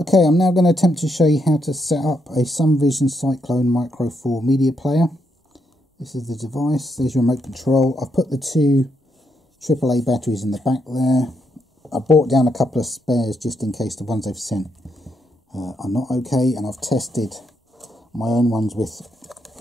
Okay, I'm now going to attempt to show you how to set up a Sumvision Cyclone Micro 4 media player. This is the device, there's your remote control. I've put the two AAA batteries in the back there. I brought down a couple of spares just in case the ones they've sent uh, are not okay. And I've tested my own ones with,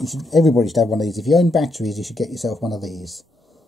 should, everybody should have one of these. If you own batteries, you should get yourself one of these.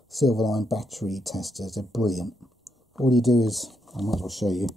Silverline battery testers, they're brilliant. All you do is, I might as well show you,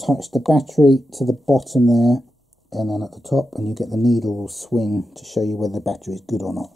touch the battery to the bottom there and then at the top and you get the needle swing to show you whether the battery is good or not.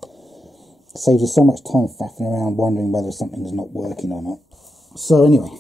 It saves you so much time faffing around wondering whether something is not working or not. So anyway,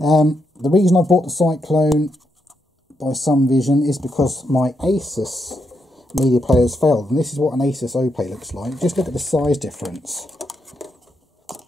um, the reason I bought the Cyclone by Sumvision is because my Asus media player has failed. And this is what an Asus OPlay looks like. Just look at the size difference.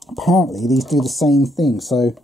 Apparently these do the same thing. So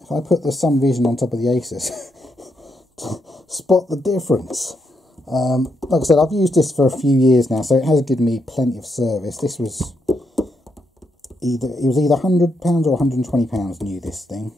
if I put the Sumvision on top of the Asus, spot the difference. Um, like I said, I've used this for a few years now, so it has given me plenty of service. This was either it was either hundred pounds or hundred and twenty pounds new. This thing,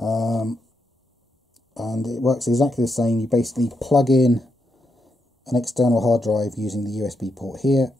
um, and it works exactly the same. You basically plug in an external hard drive using the USB port here,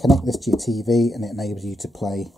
connect this to your TV, and it enables you to play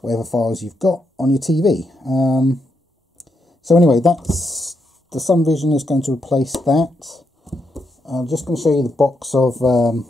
whatever files you've got on your TV. Um, so anyway, that's the Sumvision is going to replace that. I'm just going to show you the box of, um,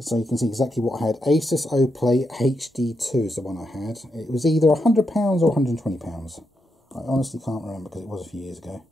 so you can see exactly what I had. Asus OPlay HD2 is the one I had. It was either £100 or £120. I honestly can't remember because it was a few years ago.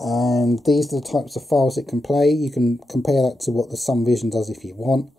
And these are the types of files it can play. You can compare that to what the Sumvision does if you want.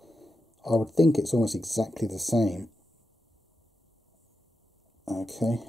I would think it's almost exactly the same. Okay.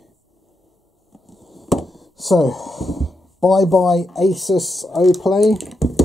So, Bye bye Asus OPlay.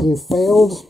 You failed.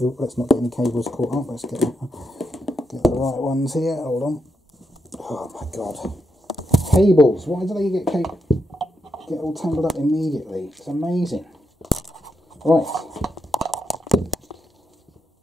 Ooh, let's not get any cables caught up. Let's get, get the right ones here. Hold on. Oh my god. Cables. Why do they get get all tangled up immediately? It's amazing. Right.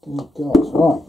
Oh god. Right.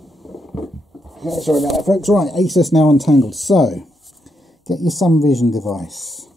Yeah, sorry about that, folks. Right, Asus now untangled. So, get your Sumvision device.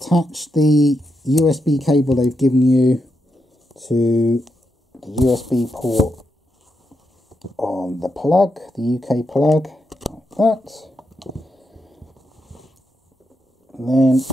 Attach the USB cable they've given you to the USB port on the plug, the UK plug, like that. And then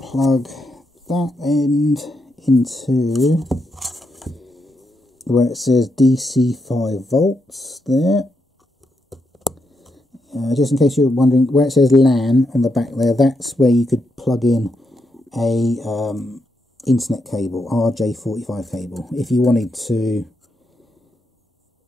plug that end into where it says DC 5 volts there. Uh, just in case you're wondering, where it says LAN on the back there, that's where you could plug in a um, internet cable, RJ45 cable. If you wanted to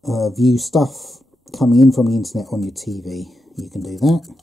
uh, view stuff coming in from the internet on your TV, you can do that.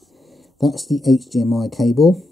That's the HDMI cable.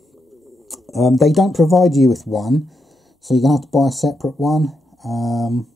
Um, they don't provide you with one, so you're going to have to buy a separate one. Um,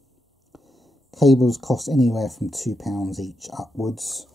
cables cost anywhere from £2 each upwards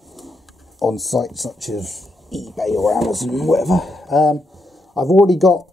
on sites such as eBay or Amazon, or whatever. Um, I've already got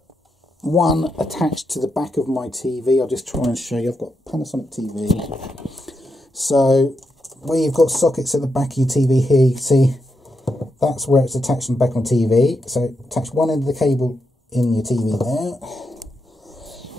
one attached to the back of my TV. I'll just try and show you. I've got Panasonic TV. So where you've got sockets at the back of your TV here, you see that's where it's attached on the back the TV. So attach one end of the cable in your TV there.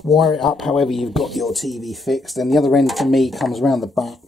Wire it up however you've got your TV fixed. And the other end for me comes around the back.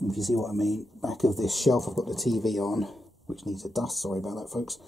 If you see what I mean. Back of this shelf I've got the TV on. Which needs a dust. Sorry about that folks.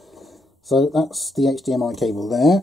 So that's the HDMI cable there.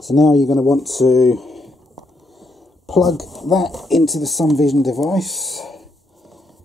So now you're going to want to plug that into the Sumvision device.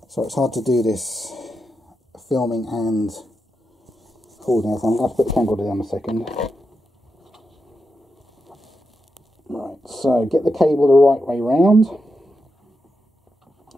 So it's hard to do this filming and holding it. I'm going to put the camcorder down a second. Right, so get the cable the right way round.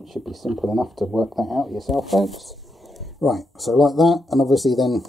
It should be simple enough to work that out yourself, folks. Right, so like that, and obviously then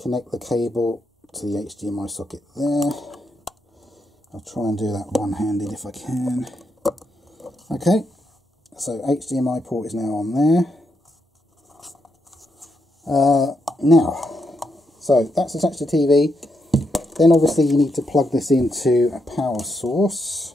connect the cable to the HDMI socket there. I'll try and do that one-handed if I can. Okay, so HDMI port is now on there. Uh, now, so that's attached to TV. Then obviously you need to plug this into a power source.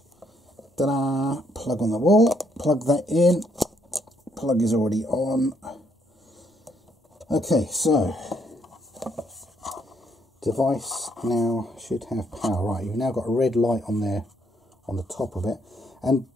Ta-da! Plug on the wall, plug that in. Plug is already on. Okay, so device now should have power. Right, you've now got a red light on there on the top of it. And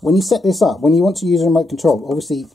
when you set this up, when you want to use a remote control, obviously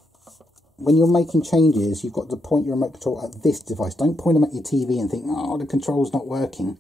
when you're making changes, you've got to point your remote control at this device. Don't point them at your TV and think, oh, the control's not working.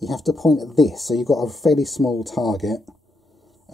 You have to point at this. So you've got a fairly small target.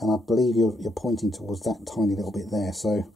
And I believe you're, you're pointing towards that tiny little bit there. So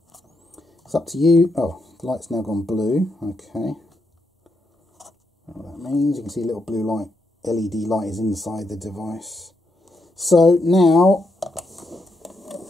it's up to you. Oh, the light's now gone blue. Okay. What that means, you can see a little blue light, LED light is inside the device. So now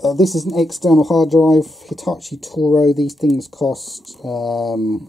uh, this is an external hard drive, Hitachi Touro. These things cost um,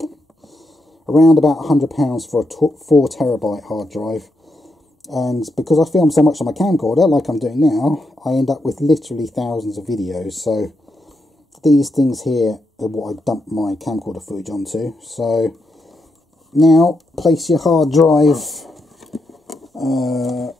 around about £100 for a 4 terabyte hard drive. And because I film so much on my camcorder, like I'm doing now, I end up with literally thousands of videos. So these things here are what I dump my camcorder footage onto. So now place your hard drive uh,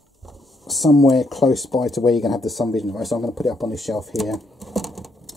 somewhere close by to where you're going to have the Sumvision device. So I'm going to put it up on this shelf here.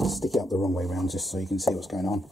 Stick it up the wrong way around just so you can see what's going on.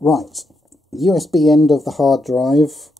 Right, USB end of the hard drive.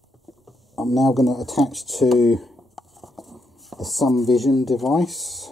I'm now going to attach to the Sumvision device.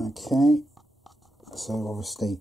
Okay, so obviously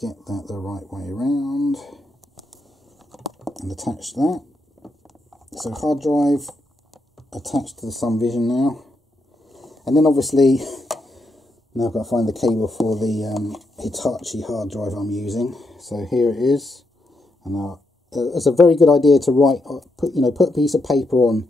get that the right way around and attach that. So hard drive attached to the Sumvision now. And then obviously, now I've got to find the cable for the um, Hitachi hard drive I'm using. So here it is. And now, uh, it's a very good idea to write, uh, put you know, put a piece of paper on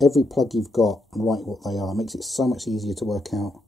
every plug you've got and write what they are. It makes it so much easier to work out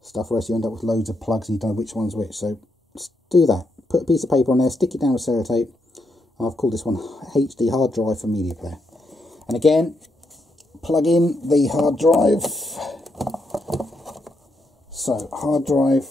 stuff, or else you end up with loads of plugs and you don't know which one's which. So do that. Put a piece of paper on there, stick it down with sellotape. I've called this one HD hard drive for media player. And again, plug in the hard drive. So hard drive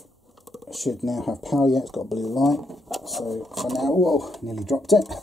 should now have power. Yeah, it's got a blue light. So for now, whoa, nearly dropped it.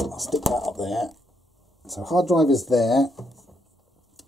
I'll stick that up there. So hard drive is there.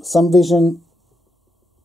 Sumvision,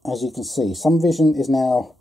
as you can see, Sumvision is now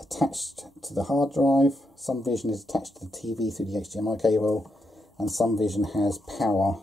attached to the hard drive. Sumvision is attached to the TV through the HDMI cable, and Sumvision has power.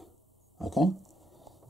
Okay.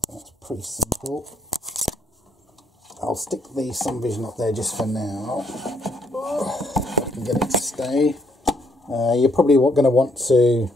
That's pretty simple. I'll stick the Sumvision up there just for now. I can get it to stay. Uh, you're probably going to want to,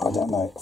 I don't know,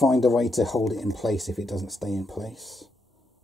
find a way to hold it in place if it doesn't stay in place.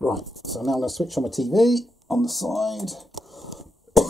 Right, so now I'm going to switch on my TV on the side.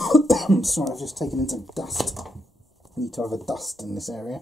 Sorry, I've just taken in some dust. I need to have a dust in this area.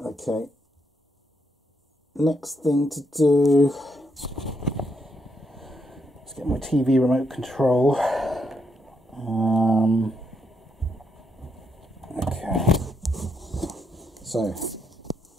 Okay, next thing to do. Let's get my TV remote control. Um, okay. So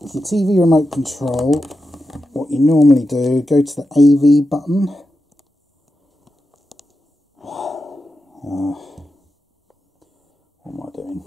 with your TV remote control what you normally do go to the AV button. Uh, what am I doing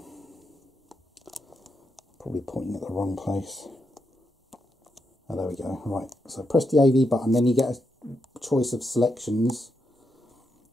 probably pointing at the wrong place Oh, there we go. Right, so press the AV button, then you get a choice of selections.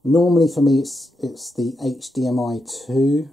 Normally for me it's it's the HDMI 2.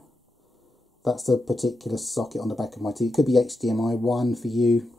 That's the particular socket on the back of my TV. It could be HDMI 1 for you.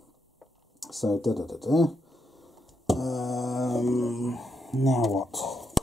So da da da da. Um, now what?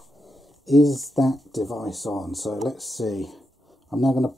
Is that device on? So let's see. I'm now going to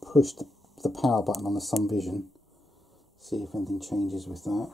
push the, the power button on the Sumvision. See if anything changes with that.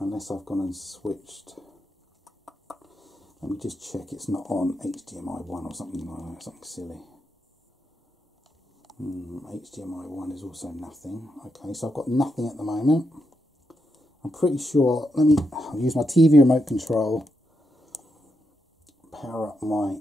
unless I've gone and switched. Let me just check it's not on HDMI 1 or something like that, something silly. Hmm, HDMI 1 is also nothing. Okay, so I've got nothing at the moment. I'm pretty sure, let me I'll use my TV remote control, power up my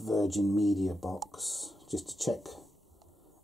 Virgin Media box just to check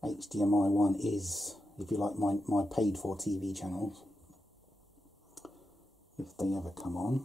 HDMI 1 is, if you like, my, my paid for TV channels if they ever come on.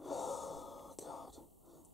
God,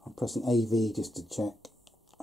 I'm pressing AV just to check.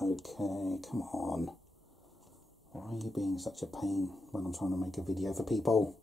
Okay, come on. Why are you being such a pain when I'm trying to make a video for people?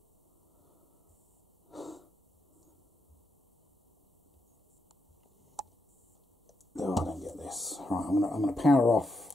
Oh, I don't get this. Right, I'm gonna I'm gonna power off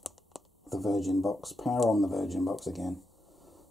the Virgin box, power on the Virgin box again.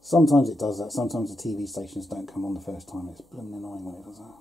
Sometimes it does that, sometimes the TV stations don't come on the first time. It's blooming annoying when it does that.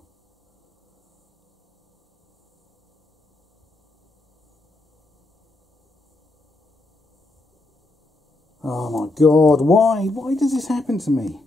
Oh my god, why? Why does this happen to me?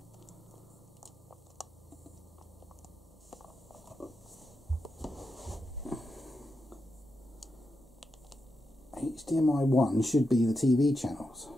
HDMI 1 should be the TV channels.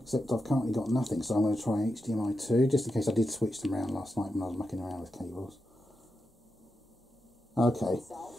Except I've currently got nothing, so I'm going to try HDMI 2, just in case I did switch them around last night when I was mucking around with cables. Okay,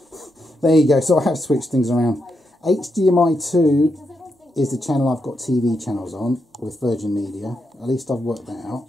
there you go, so I have switched things around. HDMI 2 is the channel I've got TV channels on with Virgin Media. At least I've worked that out.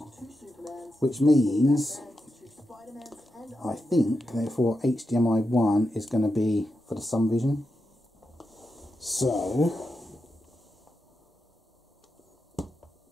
Which means, I think, therefore, HDMI 1 is going to be for the Sumvision. So,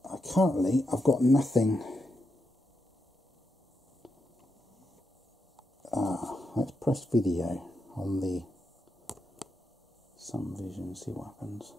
I currently, I've got nothing. Ah, let's press video on the Sumvision, see what happens.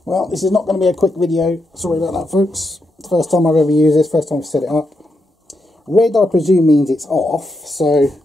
well, this is not going to be a quick video. Sorry about that, folks. First time I've ever used this, first time I've set it up. Red, I presume, means it's off, so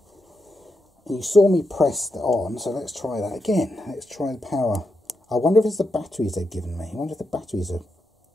you saw me press on, so let's try that again. Let's try the power. I wonder if it's the batteries they've given me. I wonder if the batteries are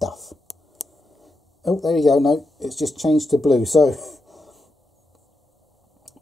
duff. Oh, there you go. No, it's just changed to blue. So,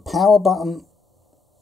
power button.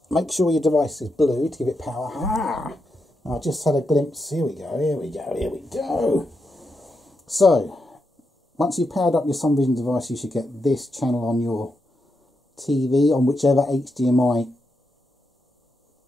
Make sure your device is blue to give it power. Ah! I just had a glimpse. Here we go, here we go, here we go. So, once you've powered up your Sumvision device, you should get this channel on your TV on whichever HDMI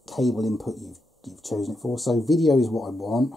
cable input you've, you've chosen it for. So video is what I want.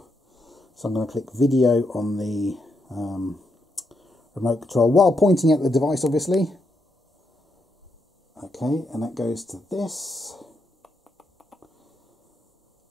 So I'm going to click video on the um, remote control while pointing at the device, obviously. Okay, and that goes to this.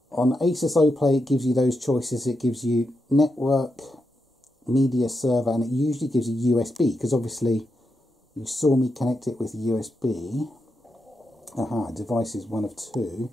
On Asus OPlay, it gives you those choices. It gives you network, media server, and it usually gives you USB, because obviously you saw me connect it with USB. Aha, device is one of two.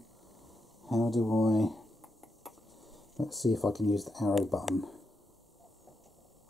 How do I... Let's see if I can use the arrow button.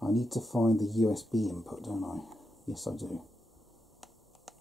I need to find the USB input, don't I? Yes, I do.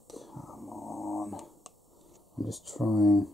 Come on. I'm just trying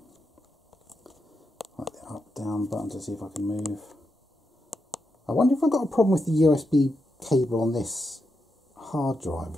like the up down button to see if I can move. I wonder if I've got a problem with the USB cable on this hard drive.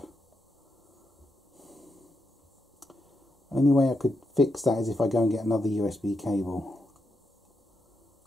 Only way I could fix that is if I go and get another USB cable.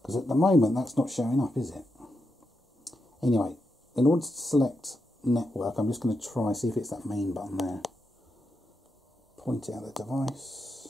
Because at the moment that's not showing up, is it? Anyway, in order to select network, I'm just going to try see if it's that main button there. Point it at the device.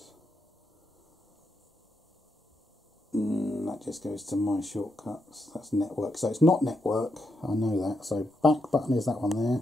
Mm, that just goes to my shortcuts. That's network. So it's not network. I know that. So back button is that one there.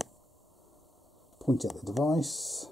Point at the device.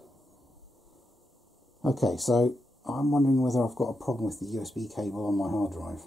Okay, so I'm wondering whether I've got a problem with the USB cable on my hard drive.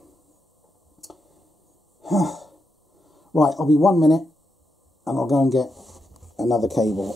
right, I'll be one minute and I'll go and get another cable.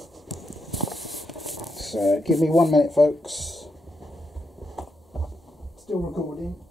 So give me one minute, folks. Still recording.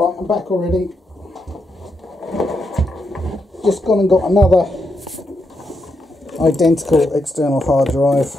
Right, I'm back already. Just gone and got another identical external hard drive.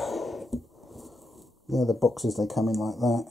Yeah, the boxes they come in like that.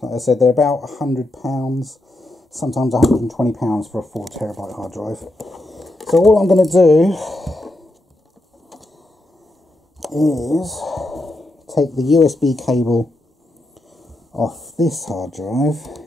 Like I said, they're about £100, sometimes £120 for a 4 terabyte hard drive. So all I'm going to do is take the USB cable off this hard drive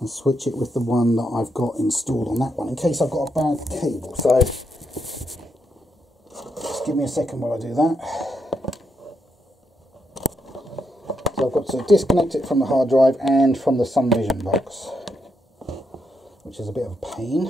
and switch it with the one that I've got installed on that one in case I've got a bad cable. So just give me a second while I do that. So I've got to disconnect it from the hard drive and from the Sumvision box, which is a bit of a pain.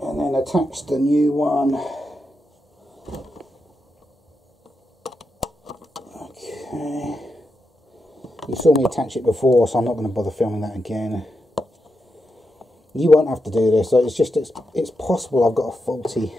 And then attach the new one. Okay. You saw me attach it before, so I'm not going to bother filming that again. You won't have to do this, so it's just, it's, it's possible I've got a faulty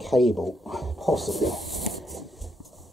cable, possibly.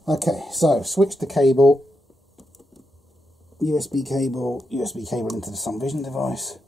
Okay, so switch the cable, USB cable, USB cable into the Sumvision device.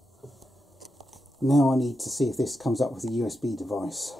Now I need to see if this comes up with a USB device.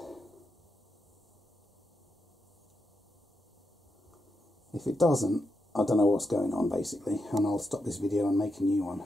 If it doesn't, I don't know what's going on basically, and I'll stop this video and make a new one.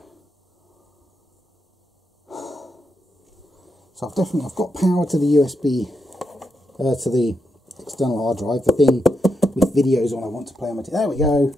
So I've definitely I've got power to the USB uh, to the external hard drive, the thing with videos on I want to play on my There we go.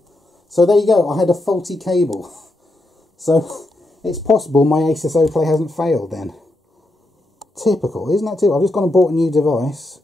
So there you go. I had a faulty cable. So it's possible my ASUS Play hasn't failed then. Typical, isn't that typical? I've just gone and bought a new device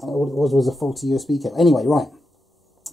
and all it was was a faulty USB cable. Anyway, right.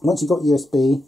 Once you've got USB,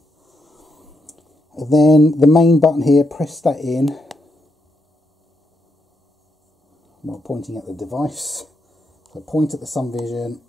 then the main button here, press that in while pointing at the device. So point at the Sumvision,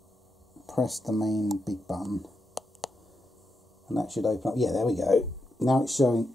press the main big button, and that should open up. Yeah, there we go. Now it's showing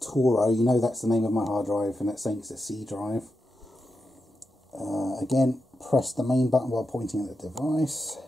Touro. You know that's the name of my hard drive, and that's saying it's a C drive. Uh, again, press the main button while pointing at the device.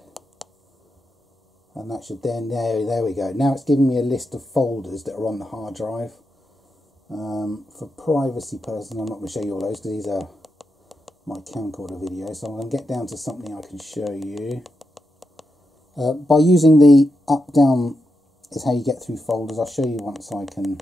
And that should then, there, there we go. Now it's giving me a list of folders that are on the hard drive. Um, for privacy purposes, I'm not going to show you all those because these are my camcorder video. So I'm going to get down to something I can show you. Uh, by using the up-down is how you get through folders. I'll show you once I can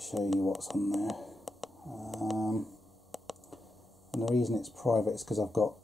show you what's on there. Um, and the reason it's private is because I've got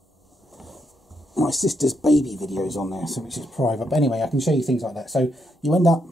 my sister's baby videos on there, so which is private. But anyway, I can show you things like that. So you end up,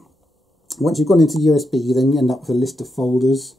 once you've gone into USB, you then end up with a list of folders.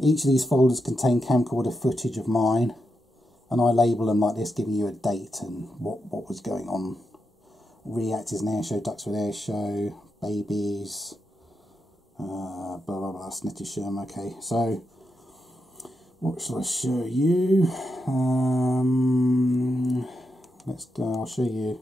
Each of these folders contain camcorder footage of mine, and I label them like this, giving you a date and what, what was going on. RIAT is an air show, Duxford air show, babies, uh, blah blah blah, Snitty Sherm. Okay, so what shall I show you? Um, let's go, uh, I'll show you.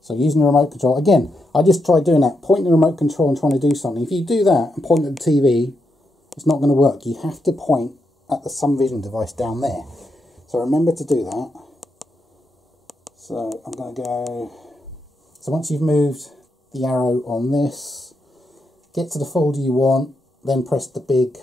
So using the remote control, again, I just tried doing that, pointing the remote control and trying to do something. If you do that and point at the TV, it's not going to work. You have to point at the Sumvision device down there. So remember to do that. So I'm going to go, so once you've moved the arrow on this, get to the folder you want, then press the big,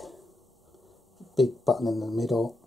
big button in the middle.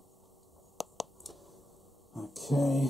Okay.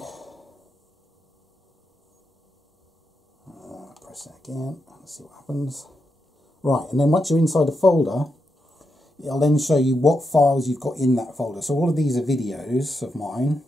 Press that again, let's see what happens. Right, and then once you're inside the folder, it'll then show you what files you've got in that folder. So all of these are videos of mine.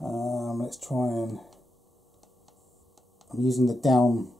Um, let's try and, I'm using the down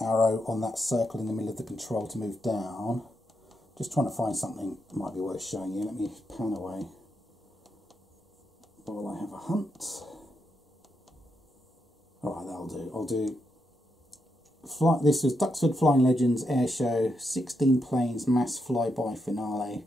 arrow on that circle in the middle of the control to move down. Just trying to find something that might be worth showing you. Let me pan away while I have a hunt. Alright, that'll do. I'll do Fly, this was Duxford Flying Legends Air Show 16 Planes Mass Flyby Finale.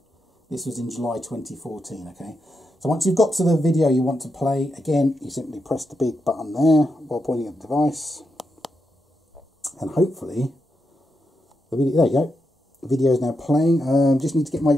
This was in July 2014, okay? So once you've got to the video you want to play, again, you simply press the big button there while pointing at the device. And hopefully, the video, there you go. The video is now playing. Um, just need to get my,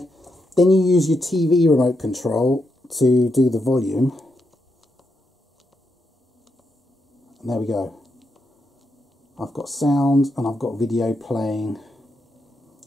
then you use your TV remote control to do the volume. And there we go. I've got sound and I've got video playing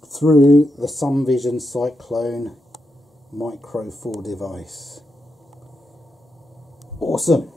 through the Sumvision Cyclone Micro 4 device. Awesome.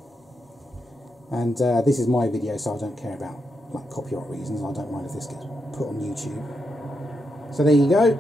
And uh, this is my video, so I don't care about like copyright reasons. I don't mind if this gets put on YouTube. So there you go.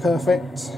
Perfect.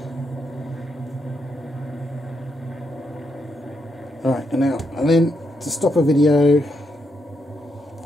Alright, and now, and then to stop a video,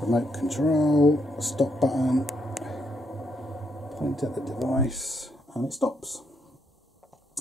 remote control, stop button, point at the device, and it stops.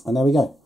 And there we go.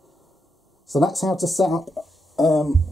So that's how to set up um,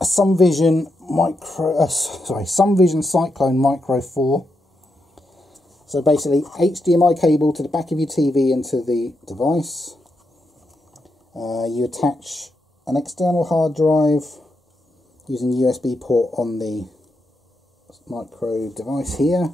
a Sumvision Micro, uh, sorry, Sumvision Cyclone Micro 4. So basically, HDMI cable to the back of your TV into the device. Uh, you attach an external hard drive using USB port on the micro device here,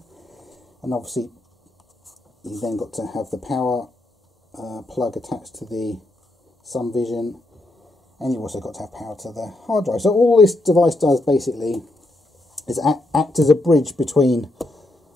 and obviously you then got to have the power uh, plug attached to the Sumvision and you've also got to have power to the hard drive. So all this device does basically is act, act as a bridge between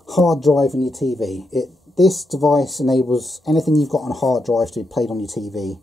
hard drive and your TV. It This device enables anything you've got on a hard drive to be played on your TV.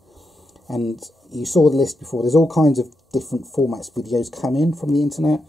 And you saw the list before, there's all kinds of different formats videos come in from the internet.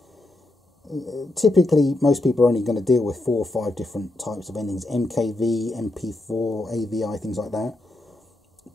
Typically, most people are only going to deal with four or five different types of endings, MKV, MP4, AVI, things like that.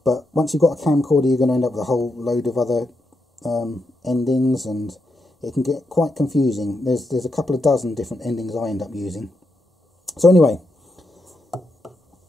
But once you've got a camcorder, you're going to end up with a whole load of other um, endings, and it can get quite confusing. There's there's a couple of dozen different endings I end up using. So anyway,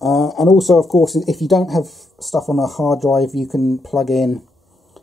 uh, and also of course, if you don't have stuff on a hard drive, you can plug in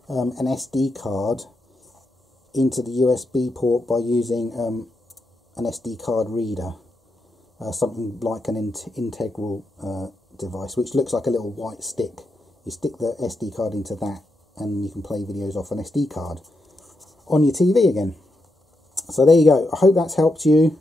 um, an SD card into the USB port by using um, an SD card reader, uh, something like an in integral uh, device, which looks like a little white stick you stick the SD card into that and you can play videos off an SD card on your TV again. So there you go. I hope that's helped you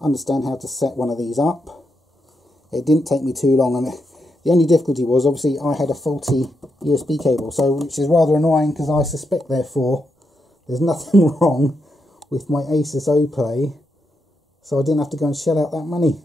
understand how to set one of these up. It didn't take me too long. Mean, the only difficulty was obviously I had a faulty USB cable, so which is rather annoying because I suspect therefore there's nothing wrong with my Asus OPlay, so I didn't have to go and shell out that money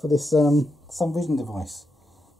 for this um, Sumvision device.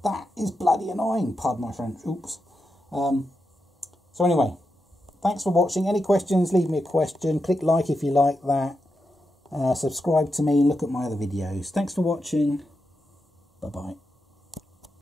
That is bloody annoying, pardon my French. Oops. Um, so anyway, thanks for watching. Any questions, leave me a question. Click like if you like that. Uh, subscribe to me, look at my other videos. Thanks for watching. Bye-bye.